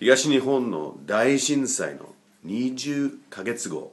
東日本の大震災の20ヶ月後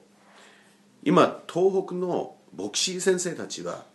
今東北の牧師先生たちは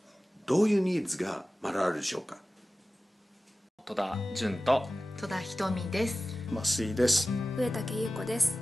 どういうニーズがまだあるでしょうか？戸田淳と戸田ひとみです。増井です。上竹優子です。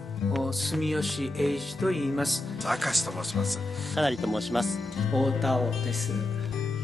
住吉英二と言います。明石と申します。かなりと申します。大田尾です。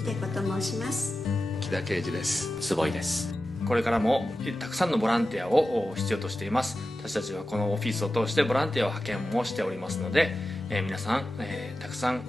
秀子と申します。木田圭司です。坪井ですこれからもたくさんのボランティアを必要としています。私たちはこのオフィスを通してボランティアを派遣もしておりますので、えー、皆さん、えー、たくさん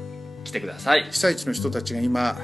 来てください。被災地の人たちが今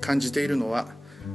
感じているのは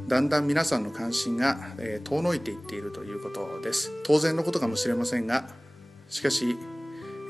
だんだん皆さんの関心が、えー、遠のいていっているということです。当然のことかもしれませんがしかし、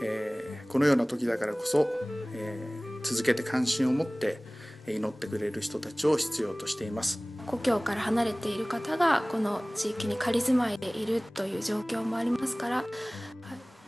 えー、このような時だからこそ、えー、続けて関心を持って祈ってくれる人たちを必要としています。故郷から離れている方がこの地域に仮住まいでいるという状況もありますから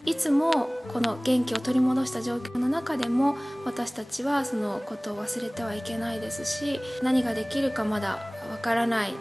いつもこの元気を取り戻した状況の中でも私たちはそのことを忘れてはいけないですし何ができるかまだわからない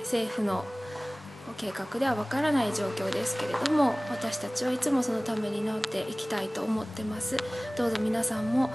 政府の計画ではわからない状況ですけれども私たちはいつもそのために祈っていきたいと思ってます。どうぞ皆さんも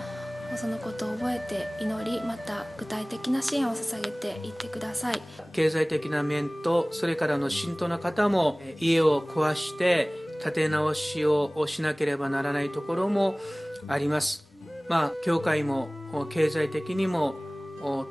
そのことを覚えて祈りまた具体的な支援を捧げていってください。経済的な面とそれからの信徒の方も家を壊して建て直しをしなければならないところもあります。まあ教会も経済的にも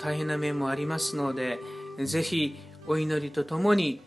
大変な面もありますのでぜひお祈りとともに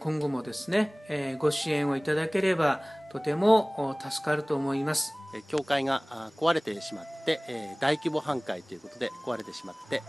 今後もですねご支援をいただければとても助かると思います。教会が壊れてしまってえ大規模半壊ということで壊れてしまって、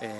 え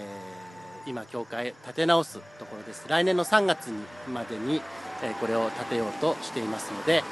ー、今教会建て直すところです。来年の3月にまでにえこれを建てようとしていますので、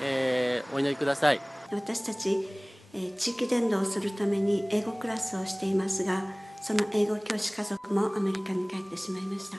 え、お祈りください。私たちえ地域伝道をするために英語クラスをしていますがその英語教師家族もアメリカに帰ってしまいました。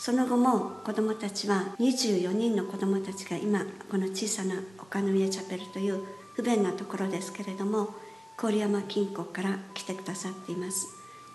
その後も子どもたちは24人の子どもたちが今この小さな丘の上チャペルという不便なところですけれども郡山近郊から来てくださっています。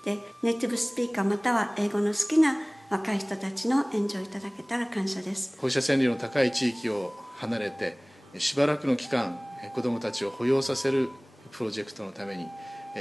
でネイティブスピーカーまたは英語の好きな若い人たちの援助をいただけたら感謝です。放射線量の高い地域を離れてしばらくの期間子どもたちを保養させるプロジェクトのために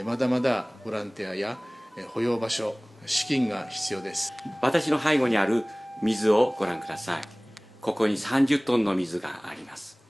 まだまだボランティアや保養場所資金が必要です。私の背後にある水をご覧ください。ここに30トンの水があります。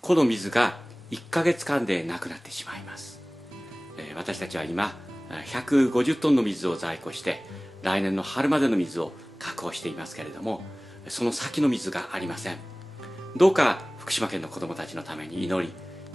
この水が1ヶ月間でなくなってしまいます。私たちは今150トンの水を在庫して来年の春までの水を確保していますけれどもその先の水がありません。どうか福島県の子どもたちのために祈り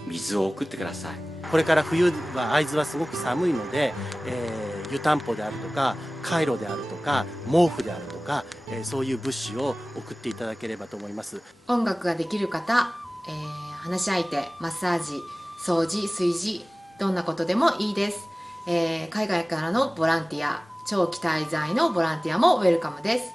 水を送ってください。これから冬は会津はすごく寒いので、えー、湯たんぽであるとかカイロであるとか毛布であるとか、えー、そういう物資を送っていただければと思います。音楽ができる方、えー、話し相手マッサージ掃除炊事どんなことでもいいです、えー、海外からのボランティア長期滞在のボランティアもウェルカムです。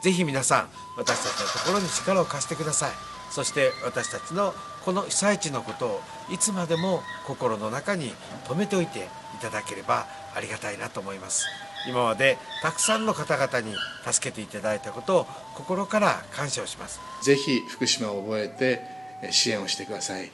ぜひ皆さん私たちのところに力を貸してください。そして私たちのこの被災地のことをいつまでも心の中に留めておいていただければありがたいなと思います。今までたくさんの方々に助けていただいたことを心から感謝をします。ぜひ福島を覚えて支援をしてください。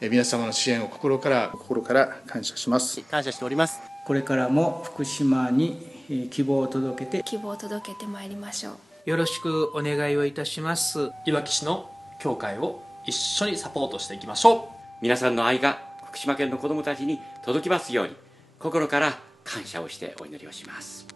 皆様の支援を心から心から感謝します。感謝しております。これからも福島に希望を届けて希望を届けてまいりましょう。よろしくお願いをいたします。いわき市の教会を一緒にサポートしていきましょう。皆さんの愛が福島県の子どもたちに届きますように心から感謝をしてお祈りをします